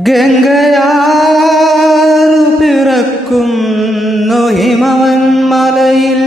ഗംഗയാറു പിറക്കുന്നു ഹിമവൻ മലയിൽ.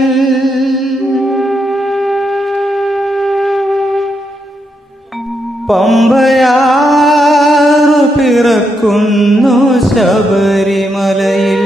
പമ്പയാറു പിറക്കുന്നു ശബരിമലയിൽ.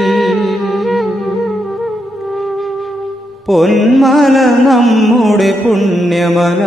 പൊന്മല നമ്മുടെ പുണ്യമല.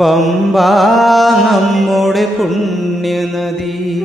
പമ്പ നമ്മുടെ പുണ്യനദി.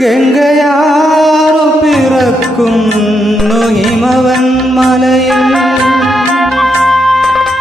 ഗംഗയാറു പിറക്കുന്നു ഹിമവൻ മലയിൽ.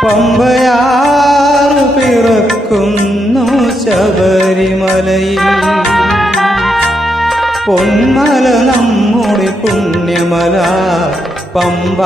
പമ്പയാറു പിറക്കുന്നു ശബരിമലയിൽ. പൊന്മല നമ്മുടെ പുണ്യമല പമ്പ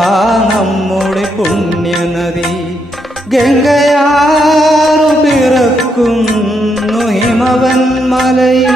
നമ്മുടെ പുണ്യനദി. ഗംഗയാറു പിറക്കുന്നു ഹിമവൻ മലയിൽ.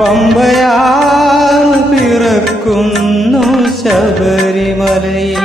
പമ്പയാറു പിറക്കുന്നു ശബരിമലയിൽ.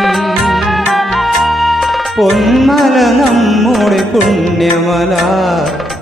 പൊന്മല നമ്മുടെ പുണ്യമല.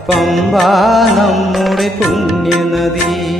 പമ്പ നമ്മുടെ പുണ്യനദി.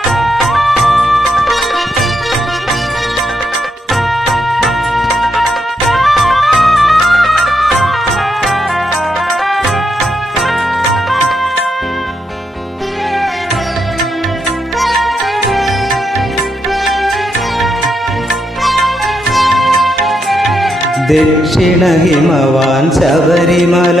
ദക്ഷിണ ഹിമവാൻ ശബരിമല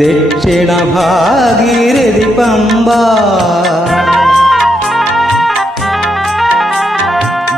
ദക്ഷിണ ഭാഗീരഥി പമ്പ.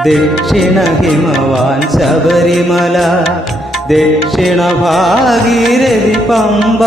ദക്ഷിണ ഹിമവാൻ ശബരിമല ദക്ഷിണ ഭാഗീരഥി പമ്പ.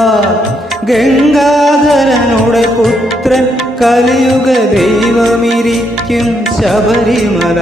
ഗംഗാധരനുടെ പുത്രൻ കലിയുഗ ദൈവമിരിക്കും ശബരിമല.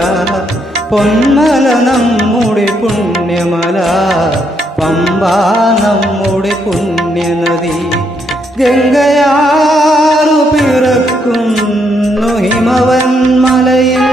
പൊന്മല നമ്മുടെ പുണ്യമല പമ്പ നമ്മുടെ പുണ്യനദി. ഗംഗയാറു പിറക്കുന്നു ഹിമവൻ മലയിൽ.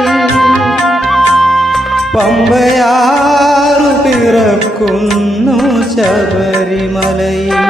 പമ്പയാറു പിറക്കുന്നു ശബരിമലയിൽ.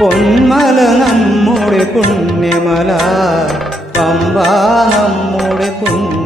പൊന്മല നമ്മുടെ പുണ്യമല പമ്പ നമ്മുടെ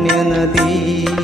പുണ്യനദി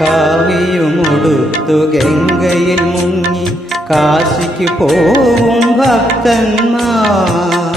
കാവിയുമുടുത്തു ഗംഗയിൽ മുങ്ങി കാശിക്ക് പോവും ഭക്തന്മാർ.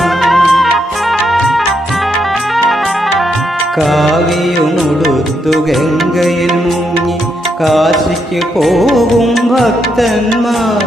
കാവിയുമൊടുത്തു ഗംഗയിൽ മുങ്ങി കാശിക്ക് പോവും ഭക്തന്മാർ.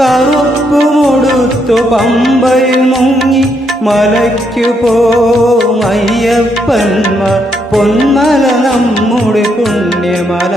കറുപ്പുമൊടുത്തു പമ്പയിൽ മുങ്ങി മലയ്ക്കു പോവും അയ്യപ്പന്മാർ പൊന്മല നമ്മുടെ പുണ്യമല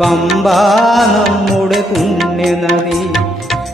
പമ്പ നമ്മുടെ പുണ്യനദി.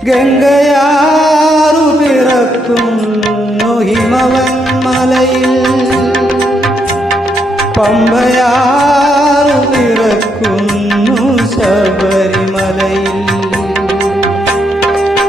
ഗംഗയാറു പിറക്കുന്നു ഹിമവൻ മലയിൽ പമ്പയാറു പിറക്കുന്നു ശബരിമലയിൽ.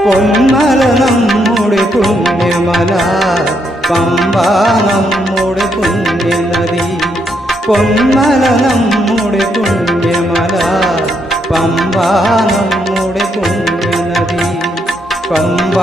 പൊന്മല പുണ്യമല പമ്പ നമ്മുടെ പുണ്യനദി. പൊന്മല നമ്മുടെ പുണ്യമല പമ്പ നമ്മുടെ പുണ്യനദി. പമ്പ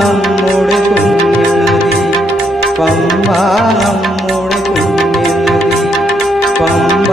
നമ്മുടെ പുണ്യനദി പമ്പ നമ്മുടെ പുണ്യനദി. പമ്പ